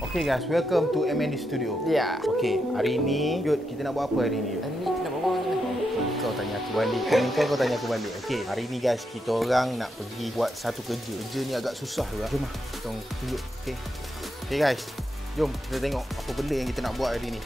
Okay guys, welcome to MND Studio. Ya. Okay, hari ni, Yud, kita nak buat apa hari ni, Yud? Hari ni kita nak bawa ni. Okay, kau tanya aku balik. Kau kau, kau tanya aku balik. Okay, hari ni guys, kita orang nak pergi buat satu kerja. Kerja ni agak susah juga. Jom lah, kita tunjuk. Okay. Okay guys, jom kita tengok apa benda yang kita nak buat hari ni.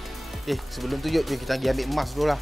Eh, sebelum tu Yud, jom kita pergi ambil emas dulu lah.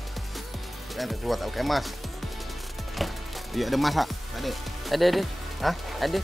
Kan, keluar tak pakai emas. Yud, ada emas tak? Tak ada. Ada ada. Ha? Ada.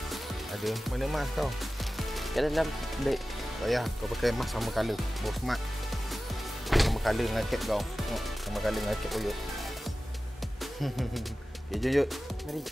Ada. Mana emas kau? Kat dalam beg. Payah kau pakai mask sama colour. Bawa smart. Sama colour dengan cap kau. Tengok sama colour dengan cap kau Yud. okay, jom Yud. Mari.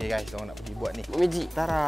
Okay guys, kita nak pergi buat ni. Magic. Tara.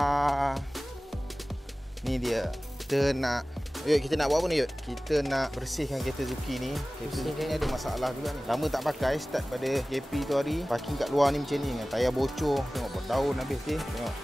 Ni dia. Kita nak Yud, kita nak buat apa ni Yud? Kita nak bersihkan kereta Zuki ni. Kereta Zuki ni ada masalah juga ni. Lama tak pakai, start pada JP tu hari. Parking kat luar ni macam ni dengan tayar bocor. Tengok berdaun habis ni. Tengok.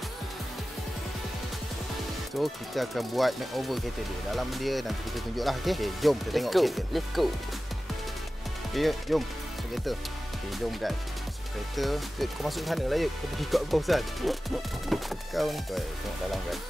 So kita akan buat makeover kereta dia. Dalam dia nanti kita tunjuklah okey. Okey, jom kita tengok go. kereta. Let's go. Okey, Yud, jom. Masuk kereta. Okey, jom guys. Masuk kereta. Yud, kau masuk sana lah Yud. Kau pergi kat kau Ustaz. Kau ni. Kau tengok dalam guys.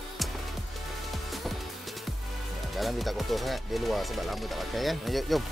Ya, dalam dia tak kotor sangat. Dia luar sebab lama tak pakai kan. Yud, jom.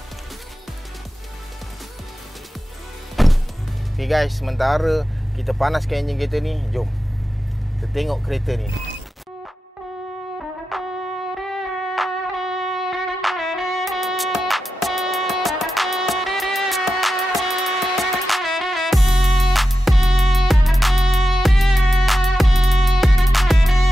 Okey guys, sementara kita panaskan enjin kereta ni, jom. Kita tengok kereta ni.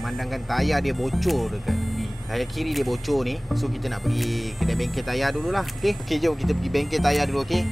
Memandangkan tayar dia bocor dekat tepi. Tayar kiri dia bocor ni. So kita nak pergi kedai bengkel tayar dululah. Okey. Okey, jom kita pergi bengkel tayar dulu, okey?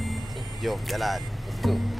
Jom, jalan. Let's go.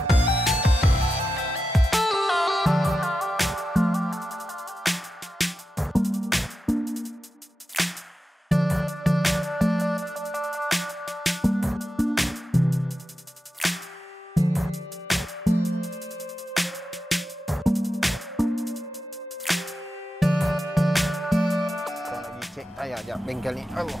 Bengkel ni. Allah.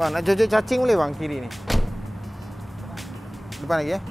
Bang, nak jojok cacing boleh bang kiri ni? Depan lagi eh?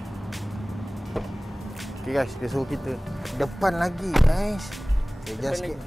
Okay guys, dia suruh kita depan lagi guys. Okay, Depan just lagi. sikit.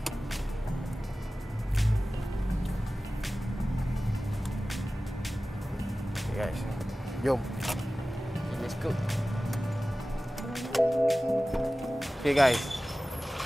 Okay guys. Jom. Okay, let's go. Okay guys.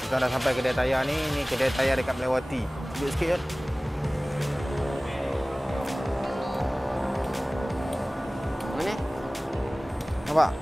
Kita dah sampai kedai tayar ni. Ni kedai tayar dekat Melawati. Tunjuk sikit Yud. Nampak?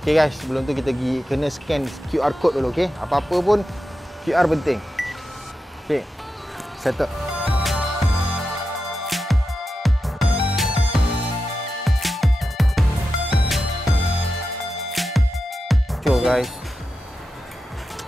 Okay guys, sebelum tu kita pergi kena scan QR code dulu okay? Apa-apa pun QR penting. Okay. Settle. Cuk guys.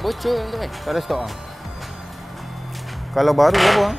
Bocor tu kan? Tak ada stok ah. Kalau baru berapa ah?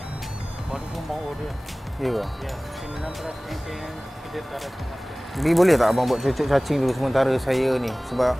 Baru pun bawa dia. Ya ke? Ya, 900 yang kita. Bi boleh tak abang buat cucuk cacing dulu sementara saya ni sebab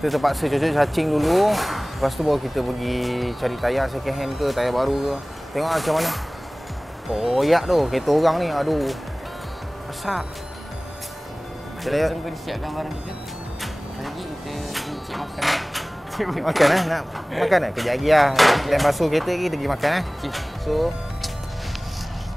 kita terpaksa cucuk cacing dulu lepas tu baru kita pergi cari tayar second hand ke tayar baru ke tengok lah macam mana koyak tu kereta orang ni aduh masak Kita Tunggu disiapkan barang kita. Lagi kita cek makan. Makan eh? Nak makan eh? Kejap lagi lah dan basuh kereta lagi kita pergi makan eh. So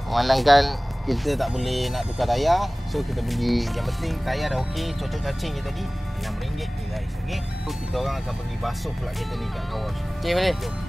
Memandangkan kita tak boleh nak tukar tayar So kita pergi Yang penting tayar dah okey Cocok cacing je tadi RM6 ni guys okay? So kita orang akan pergi basuh pula kereta ni kat car wash Okay, boleh? Jom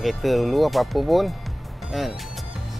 kereta dulu apa-apa pun kan.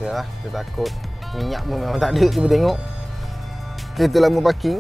Sialah kita takut minyak pun memang tak ada cuba tengok. Kereta lama parking.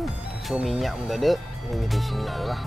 So minyak pun tak ada. So kita isi minyak dulu lah.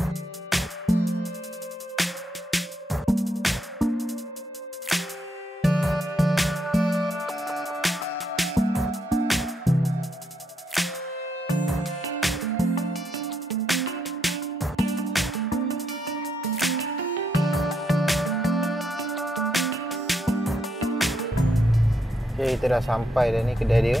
Okay, kita dah sampai dah ni kedai dia.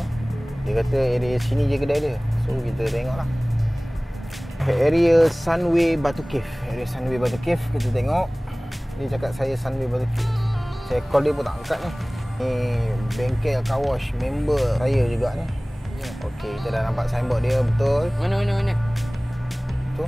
Dia kata area sini je kedai dia. So kita tengoklah. Area Sunway Batu Cave. Area Sunway Batu Cave kita tengok. Dia cakap saya Sunway Batu Cave. Saya call dia pun tak angkat ni. Ni bengkel car wash member saya juga ni. Okey, kita dah nampak signboard dia betul. Mana mana mana? Tu.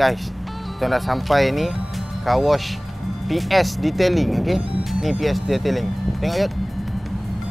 Guys, kita dah sampai ni car wash PS detailing, okay? Ni PS detailing. Tengok Yot.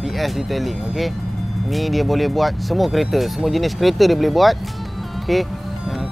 PS detailing, okay? Ni dia boleh buat semua kereta, semua jenis kereta dia boleh buat. Okay?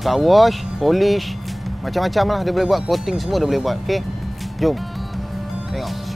Car wash, polish, macam-macam lah dia boleh buat, coating semua dia boleh buat, okay? Jom. Tengok.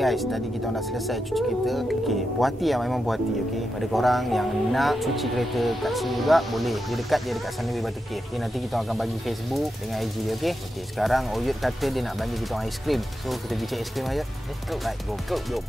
Guys, tadi kita dah selesai cuci kereta. Puas hati lah memang puas hati. Okay, pada korang yang nak cuci kereta kat sini juga boleh. Dia dekat dia dekat Sunway Batu Cave. Okay, nanti kita akan bagi Facebook dengan IG dia. Okay, okay sekarang Oyut kata dia nak bagi kita orang aiskrim. So kita pergi cek aiskrim Oyut. Let's go. Right, go. Go. Jom.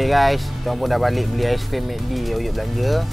Okay guys, kita pun dah balik beli aiskrim McD Oyut belanja.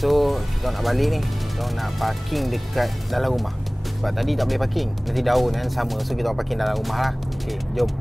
So, kita nak balik ni. Kita nak parking dekat dalam rumah. Sebab tadi tak boleh parking. Nanti daun kan sama. So, kita parking dalam rumah lah. Okay, jom.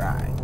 Right.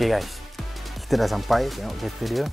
Okay guys. Kita dah sampai Tengok kereta dia.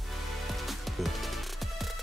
Okay.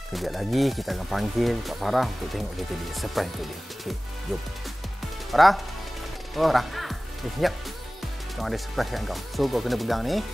Kejap lagi kita akan panggil Kak Farah Untuk tengok kereta dia Surprise untuk dia. Okay jom. Farah? Oh Farah. Eh sekejap. Kita ada surprise kat kau. So kau kena pegang ni.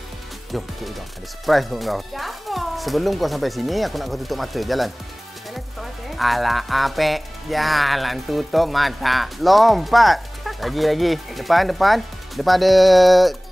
Jom ikut kau. Ada surprise untuk kau. Apa? Sebelum kau sampai sini Aku nak kau tutup mata. Jalan. Jalan tutup mata eh. Alah apek. Jalan tutup mata. Lompat. Lagi lagi. Depan depan. Depan ada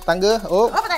tangga. Oh? Koi.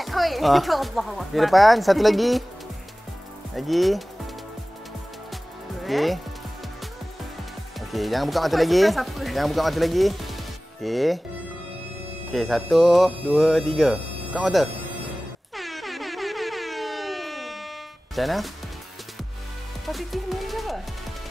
Ah. Allah. Allah. Di depan, satu lagi. Lagi. Okey. Okey, jangan buka mata lagi. Jangan buka mata lagi. Okey. Okey, satu, dua, tiga. Buka mata. Macam mana? Positif ni ke apa?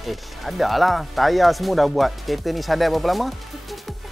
Eh, ada lah. Tayar semua dah buat. Kereta ni sadai berapa lama?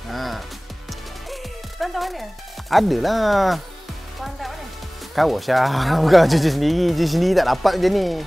Ha, Tuan tahu mana? ada Kau Syah. Bukan cuci sendiri. Cuci sendiri tak dapat macam ni.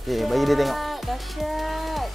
Okey, bagi dia tengok. Dahsyat.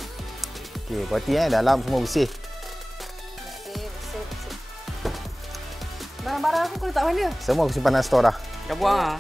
Okey, berarti eh dalam semua bersih. Bersih, bersih, bersih. Barang-barang aku kau letak mana? Semua aku simpan dalam store dah. Dah buang lah.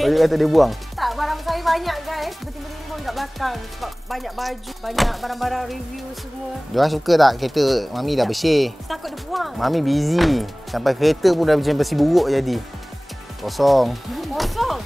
Bagi kata dia buang. Tak, barang saya banyak guys. Bertimbun-timbun kat belakang. Sebab banyak baju, banyak barang-barang review semua. Diorang suka tak kereta Mami dah bersih? Takut dia buang. Mami busy. Sampai kereta pun dah macam bersih buruk jadi. Kosong. Kosong.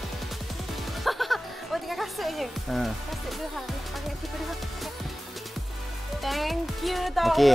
oh, tinggal kasut je. Ha. Kasut dia ha. Pakai tipe dia ha. Thank you Tawel. Okey.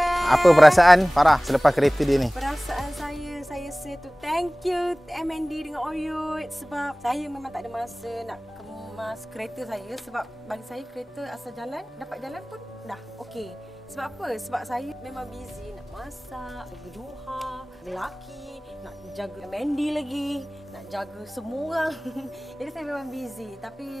Apa perasaan Farah selepas kereta dia ni? Perasaan saya, saya say tu thank you MND dengan Oyut sebab saya memang tak ada masa nak kemas kereta saya sebab bagi saya kereta asal jalan, dapat jalan pun dah okey. Sebab apa? Sebab saya memang busy nak masak, jaga duha, lelaki, nak jaga Mandy lagi, nak jaga semua orang. Jadi saya memang busy. Tapi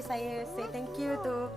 saya say thank you tu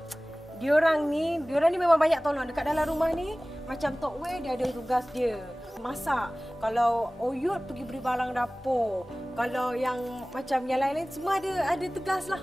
Diorang ni, diorang ni memang banyak tolong dekat dalam rumah ni. Macam Tok Wei dia ada tugas dia. Masak. Kalau Oyut pergi beri barang dapur. Kalau yang macam yang lain-lain semua ada ada tugas lah.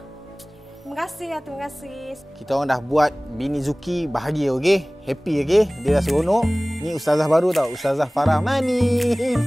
Terima kasih ya, terima kasih. Kita orang dah buat bini Zuki bahagia okey. Happy okey. Dia dah seronok. Ni ustazah baru tau, Ustazah Farah Manis.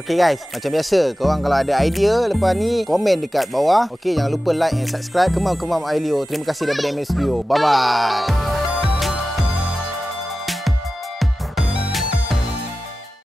Okey guys, macam biasa, korang kalau ada idea lepas ni komen dekat bawah. Okey, jangan lupa like and subscribe. Kemam-kemam Ailio. Terima kasih daripada MS Studio. Bye bye.